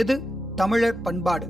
எது தமிழர் பண்பாடு?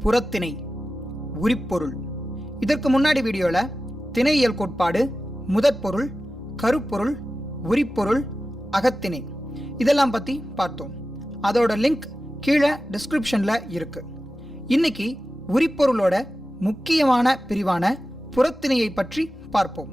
புறத்திணை உரிப்பொருள். இதற்கு முன்னாடி வீடியோவில் திணையியல் கோட்பாடு முதற்பொருள் கருப்பொருள் உரிப்பொருள் அகத்திணை. இதெல்லாம் பற்றி பார்த்தோம். அதோட லிங்க் கீழே டிஸ்கிரிப்ஷனில் இருக்கு. இன்னைக்கு உரிப்பொருளோட முக்கியமான பிரிவான புறத்திணையை பற்றி பார்ப்போம்.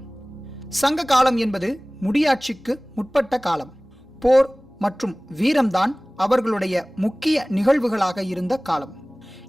சங்க காலம் என்பது முடியாட்சிக்கு முற்பட்ட காலம். போர் மற்றும் வீரம்தான் அவர்களுடைய முக்கிய நிகழ்வுகளாக இருந்த காலம்.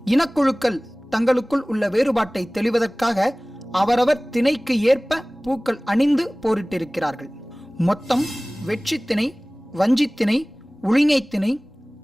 இனக்குழுக்கள் தங்களுக்குள் உள்ள வேறுபாட்டை தெளிவதற்காக அவரவர் திணைக்கு ஏற்ப பூக்கள் அணிந்து போரிட்டிருக்கிறார்கள். மொத்தம் வெற்றித்திணை வஞ்சித்திணை உளிங்கைத்திணை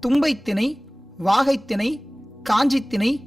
தும்பைத்திணை வாகைத்திணை காஞ்சித்திணை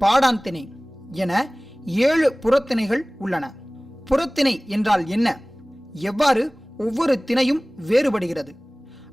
பாடாந்திணை என ஏழு புறத்திணைகள் உள்ளன. புறத்திணை என்றால் என்ன? எவ்வாறு? ஒவ்வொரு திணையும் வேறுபடுகிறது.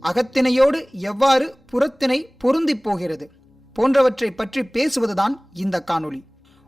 அகத்திணையோடு எவ்வாறு புறத்திணை பொருந்திப் போகிறது போன்றவற்றை பற்றி பேசுவதுதான் இந்த காணொளி.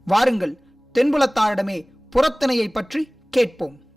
வாருங்கள் தென்புலத்தாரிடமே புறத்தினையை பற்றி கேட்போம்.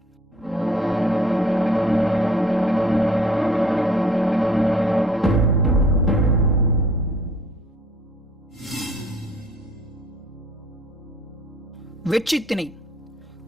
வெற்றித்திணை.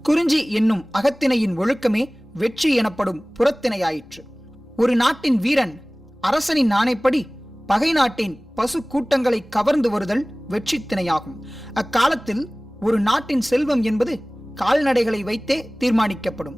குறிஞ்சி என்னும் அகத்திணையின் ஒழுக்கமே வெற்றி எனப்படும் புறத்திணையாயிற்று. ஒரு நாட்டின் வீரன் அரசனின் ஆணைப்படி பகை நாட்டின் பசு கூட்டங்களை கவர்ந்து வருதல் வெற்றித்திணையாகும் அக்காலத்தில் ஒரு நாட்டின் செல்வம் என்பது கால்நடைகளை வைத்தே தீர்மானிக்கப்படும்.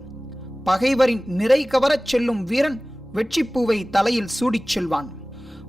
பகைவரின் நிறை கவரச் செல்லும் வீரன் வெற்றிப்பூவை தலையில் சூடிச் செல்வான்.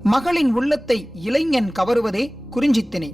மகளின் உள்ளத்தை இளைஞன் கவருவதே குறிஞ்சித்திணை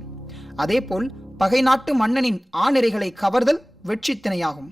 அதேபோல் பகை நாட்டு மன்னனின் ஆணிரைகளை கவர்தல் வெற்றித்திணையாகும்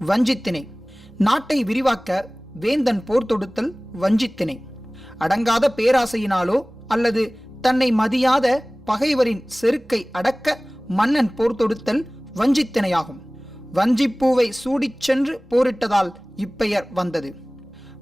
வஞ்சித்திணை நாட்டை விரிவாக்க வேந்தன் போர் தொடுத்தல் வஞ்சித்திணை அடங்காத பேராசையினாலோ அல்லது தன்னை மதியாத பகைவரின் செருக்கை அடக்க மன்னன் போர் தொடுத்தல் வஞ்சித்தினையாகும். வஞ்சிப்பூவை சூடிச் சென்று போரிட்டதால் இப்பெயர் வந்தது.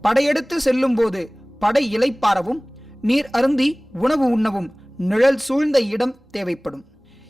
படையெடுத்து செல்லும்போது படை இலைப்பாரவும் நீர் அருந்தி உணவு உண்ணவும் நிழல் சூழ்ந்த இடம் தேவைப்படும்.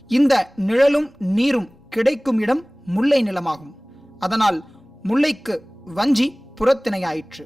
இந்த நிழலும் நீரும் கிடைக்கும் இடம் முல்லை நிலமாகும். அதனால் முல்லைக்கு வஞ்சி புறத்திணையாயிற்று.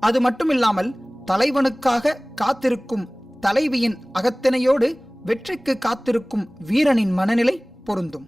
அது மட்டுமில்லாமல் தலைவனுக்காக காத்திருக்கும் தலைவியின் அகத்திணையோடு வெற்றிக்கு காத்திருக்கும் வீரனின் மனநிலை பொருந்தும்.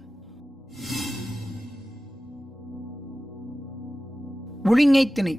உளிங்கை திணை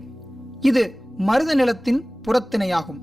இது மருத நிலத்தின் புறத்திணையாகும்.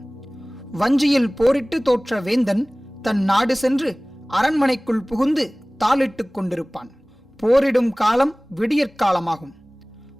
வஞ்சியில் போரிட்டு தோற்ற வேந்தன் தன் நாடு சென்று அரண்மனைக்குள் புகுந்து தாளிட்டுக் கொண்டிருப்பான். போரிடும் காலம் விடியற்காலமாகும்.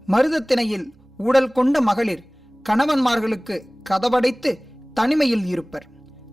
மருதத்திணையில் ஊடல் கொண்ட மகளிர் கணவன்மார்களுக்கு கதவடைத்து தனிமையில் இருப்பர்.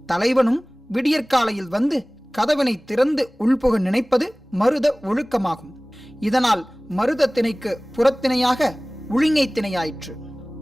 தலைவனும் விடியற்காலையில் வந்து கதவினை திறந்து உள்புக நினைப்பது மருத ஒழுக்கமாகும். இதனால் மருத திணைக்கு புறத்திணையாக உழிங்கை திணையாயிற்று.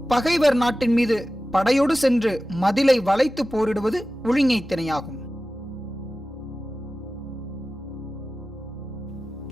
பகைவர் நாட்டின் மீது படையோடு சென்று மதிலை வளைத்து போரிடுவது உழிங்கை திணையாகும்.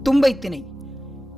தும்பை திணை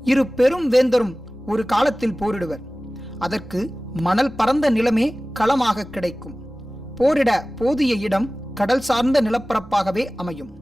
இரு பெரும் வேந்தரும் ஒரு காலத்தில் போரிடுவர். அதற்கு மணல் பரந்த நிலமே களமாக கிடைக்கும். போரிட போதிய இடம் கடல் சார்ந்த நிலப்பரப்பாகவே அமையும்.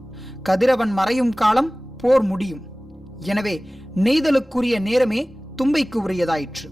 கதிரவன் மறையும் காலம் போர் முடியும். எனவே நெய்தலுக்குரிய நேரமே தும்பைக்கு உரியதாயிற்று.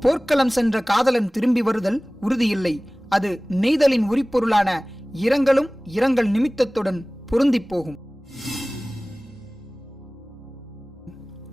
போர்க்களம் சென்ற காதலன் திரும்பி வருதல் உறுதியில்லை. அது நெய்தலின் உரிப்பொருளான இரங்கலும் இரங்கல் நிமித்தத்துடன் பொருந்திப் போகும்.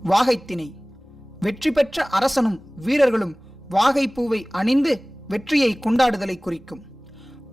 வாகைத்திணை வெற்றி பெற்ற அரசனும் வீரர்களும் வாகைப்பூவை அணிந்து வெற்றியை கொண்டாடுதலை குறிக்கும்.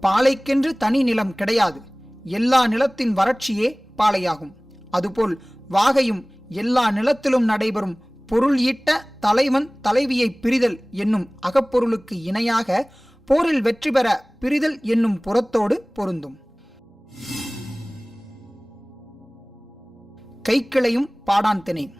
பாலைக்கென்று தனி நிலம் கிடையாது. எல்லா நிலத்தின் வறட்சியே பாலையாகும். அதுபோல் வாகையும் எல்லா நிலத்திலும் நடைபெறும் பொருள் ஈட்ட தலைவன் தலைவியை பிரிதல் என்னும் அகப்பொருளுக்கு இணையாக போரில் வெற்றி பெற பிரிதல் என்னும் புறத்தோடு பொருந்தும். கைக்கிளையும் பாடான் திணை.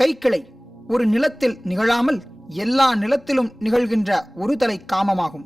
கைக்கிளை ஒரு நிலத்தில் நிகழாமல் எல்லா நிலத்திலும் நிகழ்கின்ற ஒரு தலை காமமாகும்.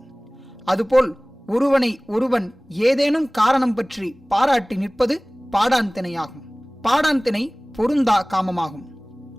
அதுபோல் ஒருவனை ஒருவன் ஏதேனும் காரணம் பற்றி பாராட்டி நிற்பது பாடான் திணையாகும் பாடான் திணை பொருந்தா காமமாகும்.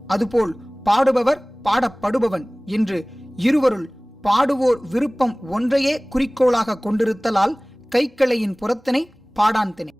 அதுபோல் பாடுபவர் பாடப்படுபவன் என்று இருவருள் பாடுவோர் விருப்பம் ஒன்றையே குறிக்கோளாக கொண்டிருத்தலால் கைக்கிளையின் புறத்தினை பாடான் திணை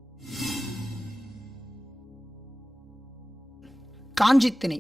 காஞ்சித்திணை.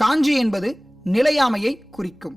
காஞ்சி என்பது நிலையாமையை குறிக்கும்.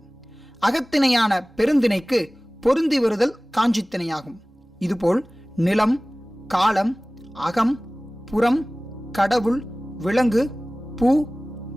அகத்திணையான பெருந்திணைக்கு பொருந்தி வருதல் காஞ்சித்திணையாகும். இதுபோல் நிலம் காலம் அகம் புறம் கடவுள் விலங்கு பூ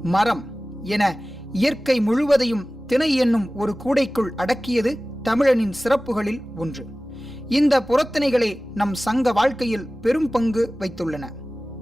மரம் என இயற்கை முழுவதையும் திணை என்னும் ஒரு கூடைக்குள் அடக்கியது தமிழனின் சிறப்புகளில் ஒன்று. இந்த புறத்திணைகளே நம் சங்க வாழ்க்கையில் பெரும் பங்கு வைத்துள்ளன.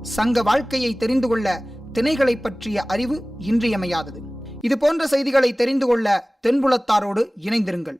சங்க வாழ்க்கையை தெரிந்து கொள்ள திணைகளை பற்றிய அறிவு இன்றியமையாதது. இது போன்ற செய்திகளை தெரிந்து கொள்ள தென்புலத்தாரோடு இணைந்திருங்கள்.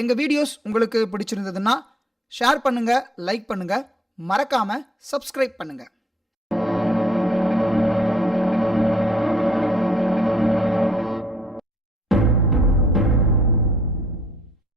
எங்க வீடியோஸ் உங்களுக்கு பிடிச்சிருந்ததுன்னா ஷேர் பண்ணுங்க லைக் பண்ணுங்க. மறக்காம சப்ஸ்கிரைப் பண்ணுங்கள்